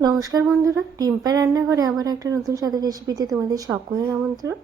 নমস্কার বন্ধুরা, ডিম্পা রান্নাঘরে আবার একটা নতুন স্বাদের রেসিপিতে তোমাদের সকলের আমন্ত্রণ।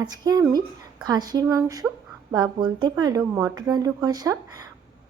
আজকে আমি খাসির মাংস বা বলতে পারো মটর আলু কষা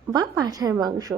বা পাঁঠার মাংস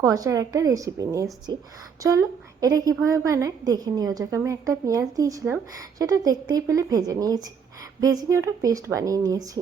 কষার একটা রেসিপি নিয়ে এসেছি। চলো এটা কীভাবে বানায় দেখে নেওয়া যাক আমি একটা পেঁয়াজ দিয়েছিলাম, সেটা দেখতেই পেলে ভেজে নিয়েছি। ভেজে নিয়ে ওটা পেস্ট বানিয়ে নিয়েছি।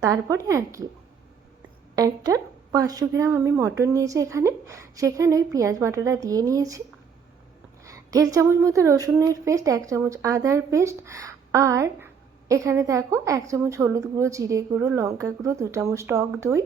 তারপরে আর কি, একটা পাঁচশো গ্রাম আমি মটন নিয়েছি এখানে। সেখানে ওই পেঁয়াজ বাটাটা দিয়ে নিয়েছি। দেড় চামচ মতো রসুনের পেস্ট, এক চামচ আদার পেস্ট আর এখানে দেখো এক চামচ হলুদ গুঁড়ো, জিরে গুঁড়ো, লঙ্কা গুঁড়ো, দু চামচ টক দই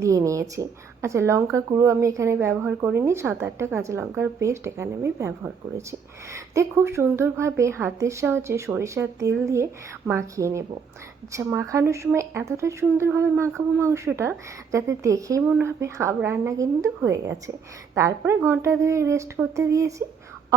দিয়ে নিয়েছি। আচ্ছা লঙ্কা গুঁড়ো আমি এখানে ব্যবহার করিনি সাত আটটা কাঁচা লঙ্কার পেস্ট এখানে আমি ব্যবহার করেছি। দিয়ে খুব সুন্দরভাবে হাতের সাহায্যে সরিষার তেল দিয়ে মাখিয়ে নেব। আচ্ছা মাখানোর সময় এতটা সুন্দরভাবে মাখাবো মাংসটা যাতে দেখেই মনে হবে, হাফ রান্না কিন্তু হয়ে গেছে। তারপরে ঘণ্টা দুয়ে রেস্ট করতে দিয়েছি।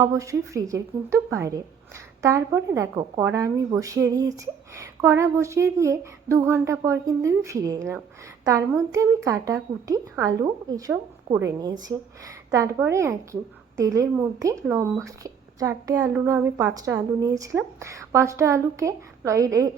অবশ্যই ফ্রিজের কিন্তু বাইরে। তারপরে দেখো, কড়া আমি বসিয়ে দিয়েছি। কড়া বসিয়ে দিয়ে দু ঘণ্টা পর কিন্তু আমি ফিরে এলাম। তার মধ্যে আমি কাটা কুটি, আলু এসব করে নিয়েছি। তারপরে আর কি তেলের মধ্যে লম্বা চারটে আলুরও আমি পাঁচটা আলু নিয়েছিলাম। পাঁচটা আলুকে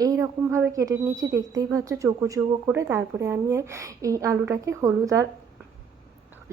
এই রকমভাবে কেটে নিয়েছি, দেখতেই পাচ্ছ চৌকো চৌকো করে। তারপরে আমি এই আলুটাকে হলুদ আর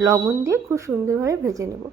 লবণ দিয়ে খুব সুন্দরভাবে ভেজে নেব।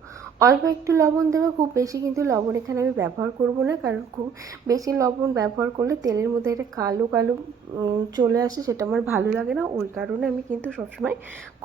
অল্প একটু লবণ দেবো, খুব বেশি কিন্তু লবণ এখানে আমি ব্যবহার করব না, কারণ খুব বেশি লবণ ব্যবহার করলে তেলের মধ্যে একটা কালো কালো চলে আসে, সেটা আমার ভালো লাগে না। ওই কারণে আমি কিন্তু সবসময়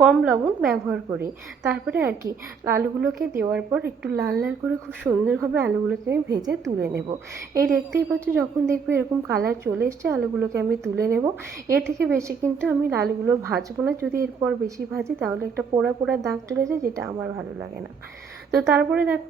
কম লবণ ব্যবহার করি। তারপরে আর কি, আলুগুলোকে দেওয়ার পর একটু লাল লাল করে খুব সুন্দরভাবে আলুগুলোকে আমি ভেজে তুলে নেব। এই দেখতেই পাচ্ছ, যখন দেখবে এরকম কালার চলে এসছে, আলুগুলোকে আমি তুলে নেব। এর থেকে বেশি কিন্তু আমি আলুগুলো ভাজবো না। যদি এরপর বেশি ভাজি, তাহলে একটা পোড়া পোড়া দাগ চলে যায়, যেটা আমার ভালো লাগে না। তো তারপরে দেখ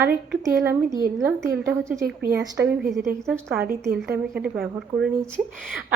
আর একটু তেল আমি দিয়ে দিলাম। তেলটা হচ্ছে যে পেঁয়াজটা আমি ভেজে রেখেছিলাম, তারই তেলটা আমি এখানে ব্যবহার করে নিয়েছি।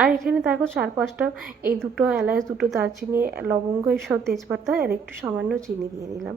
আর এখানে দেখো চার পাঁচটা, এই দুটো এলাচ, দুটো দারচিনি, লবঙ্গ, এইসব তেজপাতা আর একটু সামান্য চিনি দিয়ে দিলাম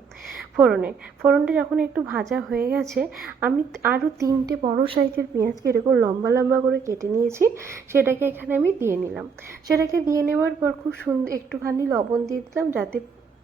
ফোড়নে। ফোড়নটা যখন একটু ভাজা হয়ে গেছে, আমি আরও তিনটে বড় সাইজের পেঁয়াজকে এরকম লম্বা লম্বা করে কেটে নিয়েছি, সেটাকে এখানে আমি দিয়ে নিলাম। সেটাকে দিয়ে নেওয়ার পর খুব সুন্দর একটুখানি লবণ দিয়ে দিলাম যাতে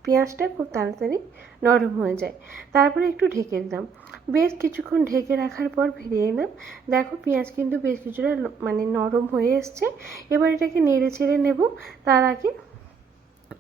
পেঁয়াজটা খুব তাড়াতাড়ি নরম হয়ে যায়। তারপরে একটু ঢেকে দিলাম। বেশ কিছুক্ষণ ঢেকে রাখার পর ফিরে এলাম। দেখো পেঁয়াজ কিন্তু বেশ কিছুটা মানে নরম হয়ে এসছে। এবার এটাকে নেড়ে ছেড়ে নেব। তার আগে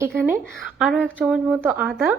এখানে আরও এক চামচ মতো আদা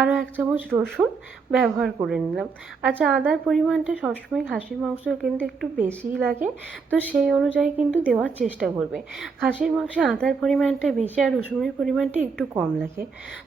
আরও এক চামচ রসুন ব্যবহার করে নিলাম। আচ্ছা আদার পরিমাণটা সবসময় খাসির মাংস কিন্তু একটু বেশিই লাগে, তো সেই অনুযায়ী কিন্তু দেওয়ার চেষ্টা করবে। খাসির মাংসে আদার পরিমাণটা বেশি আর রসুনের পরিমাণটা একটু কম লাগে,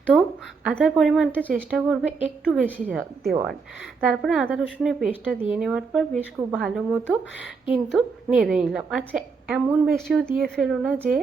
তো আদার পরিমাণটা চেষ্টা করবে একটু বেশি দেওয়ার। তারপরে আদা রসুনের পেস্টটা দিয়ে নেওয়ার পর বেশ খুব ভালো মতো কিন্তু নেড়ে নিলাম। আচ্ছা এমন বেশিও দিয়ে ফেলো না যে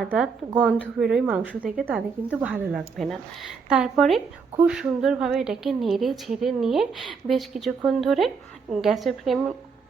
আদার গন্ধ বেরোয় মাংস থেকে তাহলে কিন্তু ভালো লাগবে না। তারপরে খুব সুন্দরভাবে এটাকে নেড়ে ছেড়ে নিয়ে বেশ কিছুক্ষণ ধরে গ্যাসের ফ্লেম,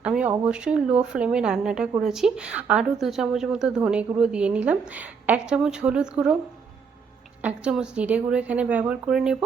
আমি অবশ্যই লো ফ্লেমে রান্নাটা করেছি। আরও দু চামচ মতো ধনে গুঁড়ো দিয়ে নিলাম। এক চামচ হলুদ গুঁড়ো এক চামচ জিরে গুঁড়ো এখানে ব্যবহার করে নেব।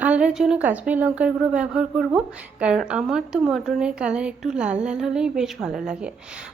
কালারের জন্য কাশ্মীরি লঙ্কার গুঁড়ো ব্যবহার করব, কারণ আমার তো মটনের কালার একটু লাল লাল হলেই বেশ ভালো লাগে।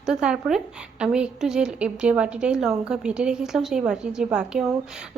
তো তারপরে আমি একটু যে যে বাটিটাই লঙ্কা ভেটে রেখেছিলাম, সেই বাটির যে বাকি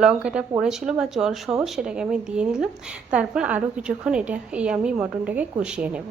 লঙ্কাটা পড়েছিল বা জল সহ সেটাকে আমি দিয়ে নিলাম। তারপর আরও কিছুক্ষণ এটা এই আমি মটনটাকে কষিয়ে নেব।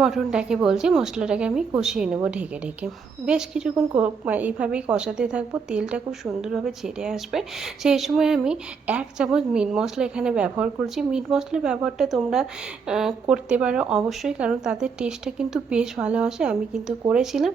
মটনটাকে বলছি, মশলাটাকে আমি কষিয়ে নেব ঢেকে ঢেকে। বেশ কিছুক্ষণ এইভাবেই কষাতে থাকব, তেলটা খুব সুন্দরভাবে ছেড়ে আসবে। সেই সময় আমি এক চামচ মিট মশলা এখানে ব্যবহার করছি। মিট মশলার ব্যবহারটা তোমরা করতে পারো অবশ্যই, কারণ তাদের টেস্টটা কিন্তু বেশ ভালো আসে, আমি কিন্তু করেছিলাম।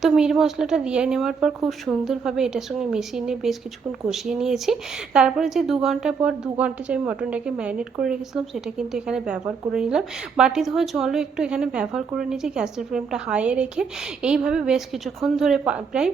তো মিট মশলাটা দিয়ে নেওয়ার পর খুব সুন্দরভাবে এটার সঙ্গে মিশিয়ে নিয়ে বেশ কিছুক্ষণ কষিয়ে নিয়েছি। তারপরে যে দু ঘণ্টা পর, দু ঘণ্টা যে আমি মটনটাকে ম্যারিনেট করে রেখেছিলাম, সেটা কিন্তু এখানে ব্যবহার করে নিলাম। বাটি ধোয়া জলও একটু এখানে ব্যবহার করে নিয়েছি, গ্যাসের ফ্লেমটা হাইয়ে রেখে এইভাবে বেশ কিছুক্ষণ ধরে প্রায়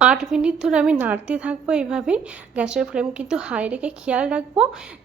আট মিনিট ধরে আমি নাড়তে থাকব এইভাবেই। গ্যাসের ফ্লেম কিন্তু হাই রেখে খেয়াল রাখব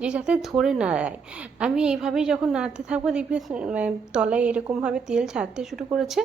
যে যাতে ধরে না নাড়ায় আমি এইভাবেই যখন নাড়তে থাকব, দেখবে তলায় এরকমভাবে তেল ছাড়তে শুরু করেছে।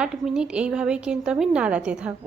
আট মিনিট এইভাবেই কিন্তু আমি নাড়াতে থাকব।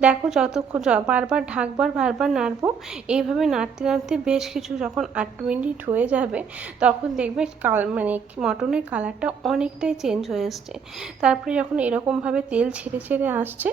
দেখো যতক্ষণ বারবার ঢাকবার, বারবার নাড়বো, এইভাবে নাড়তে নাড়তে বেশ কিছু যখন আট মিনিট হয়ে যাবে, তখন দেখবে কাল মানে মটনের কালারটা অনেকটাই চেঞ্জ হয়ে এসছে। তারপরে যখন এরকমভাবে তেল ছেড়ে ছেড়ে আসছে,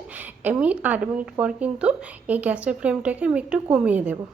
আমি আট মিনিট পর কিন্তু এই গ্যাসের ফ্লেমটাকে আমি একটু কমিয়ে দেবো।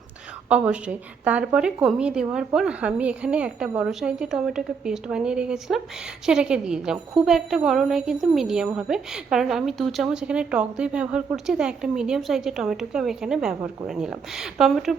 অবশ্যই। তারপরে কমিয়ে দেওয়ার পর আমি এখানে একটা বড় সাইজের টমেটোকে পেস্ট বানিয়ে রেখেছিলাম, সেটাকে দিয়ে দিলাম। খুব একটা বড় নয়, কিন্তু মিডিয়াম হবে। কারণ আমি দু চামচ এখানে টক দই ব্যবহার করছি, তাই একটা মিডিয়াম সাইজের টমেটোকে আমি এখানে ব্যবহার করে নিলাম। টমেটো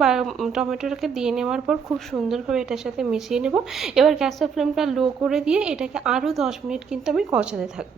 টমেটোটাকে দিয়ে নেওয়ার পর খুব সুন্দরভাবে এটার সাথে মিশিয়ে নেব। এবার গ্যাসের ফ্লেমটা লো করে দিয়ে এটাকে আরও দশ মিনিট কিন্তু আমি কষাতে থাকব।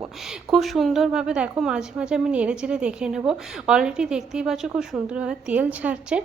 খুব সুন্দরভাবে দেখো, মাঝে মাঝে আমি নেড়ে চেড়ে দেখে নেব। অলরেডি দেখতেই পাচ্ছ, খুব সুন্দরভাবে তেল ছাড়ছে।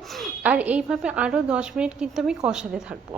আর এইভাবে আরও দশ মিনিট কিন্তু আমি কষাতে থাকব।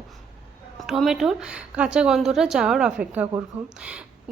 টমেটোর কাঁচা গন্ধটা যাওয়ার অপেক্ষা করব।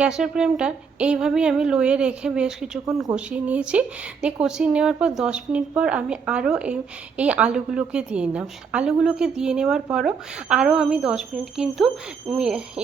গ্যাসের ফ্লেমটা এইভাবেই আমি লোয়ে রেখে বেশ কিছুক্ষণ কষিয়ে নিয়েছি। দিয়ে কষিয়ে নেওয়ার পর দশ মিনিট পর আমি আরও এই এই আলুগুলোকে দিয়ে নিলাম। আলুগুলোকে দিয়ে নেওয়ার পরও আরও আমি দশ মিনিট কিন্তু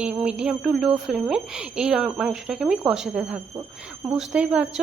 এই মিডিয়াম টু লো ফ্লেমে এই মাংসটাকে আমি কষাতে থাকব। বুঝতেই পারছ,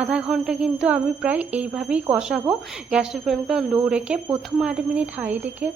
আধা ঘণ্টা কিন্তু আমি প্রায় এইভাবেই কষাবো। গ্যাসের ফ্লেমটা লো রেখে প্রথম আট মিনিট হাই রেখে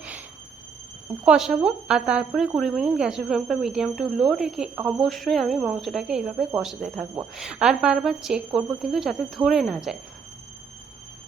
কষাবো আর তারপরে কুড়ি মিনিট গ্যাসের ফ্লেমটা মিডিয়াম টু লো রেখে অবশ্যই আমি মাংসটাকে এইভাবে কষাতে থাকব। আর বারবার চেক করব কিন্তু যাতে ধরে না যায়।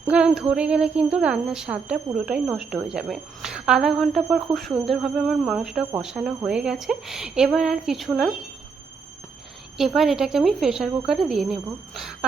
কারণ ধরে গেলে কিন্তু রান্নার স্বাদটা পুরোটাই নষ্ট হয়ে যাবে। আধা ঘণ্টা পর খুব সুন্দরভাবে আমার মাংসটা কষানো হয়ে গেছে। এবার আর কিছু না এবার এটাকে আমি প্রেশার কুকারে দিয়ে নেব।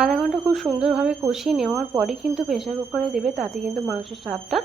আধা ঘণ্টা খুব সুন্দরভাবে কষিয়ে নেওয়ার পরে কিন্তু প্রেশার কুকারে দেবে, তাতে কিন্তু মাংসের স্বাদটা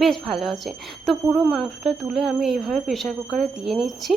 বেশ ভালো আছে। তো পুরো মাংসটা তুলে আমি এইভাবে প্রেশার কুকারে দিয়ে নিচ্ছি।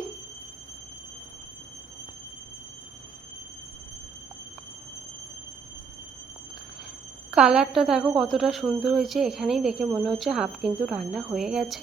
কালারটা দেখো কতটা সুন্দর হয়েছে, এখানেই দেখে মনে হচ্ছে হাফ কিন্তু রান্না হয়ে গেছে।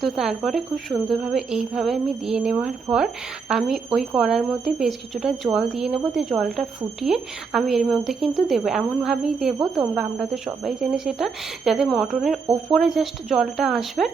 তো তারপরে খুব সুন্দরভাবে এইভাবে আমি দিয়ে নেওয়ার পর আমি ওই কড়ার মধ্যে বেশ কিছুটা জল দিয়ে নেব, দিয়ে জলটা ফুটিয়ে আমি এর মধ্যে কিন্তু দেবো। এমনভাবেই দেবো, তোমরা, আমরা তো সবাই জানি সেটা, যাতে মটনের ওপরে জাস্ট জলটা আসবে,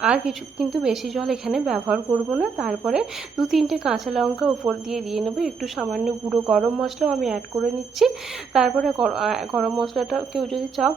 আর কিছু কিন্তু বেশি জল এখানে ব্যবহার করব না। তারপরে দু তিনটে কাঁচা লঙ্কা উপর দিয়ে দিয়ে নেব, একটু সামান্য গুঁড়ো গরম মশলাও আমি অ্যাড করে নিচ্ছি। তারপরে গর- গরম মশলাটা কেউ যদি চাও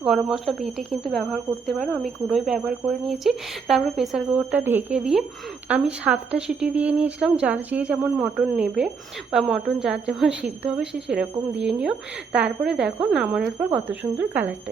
গরম মশলা ভেটে কিন্তু ব্যবহার করতে পারো। আমি গুঁড়োই ব্যবহার করে নিয়েছি। তারপরে প্রেসার কুকারটা ঢেকে দিয়ে আমি সাতটা সিটি দিয়ে নিয়েছিলাম। যার যে যেমন মটন নেবে বা মটন যার যেমন সিদ্ধ হবে সে সেরকম দিয়ে নিও। তারপরে দেখো নামানোর পর কত সুন্দর কালারটা